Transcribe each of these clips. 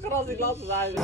Gras, ik laat het uit.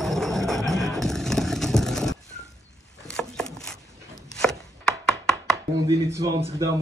Iemand die niet 20 dan.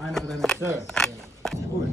Einer von deinen Sir. Gut.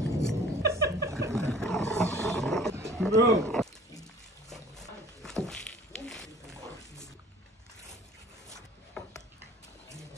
Bro.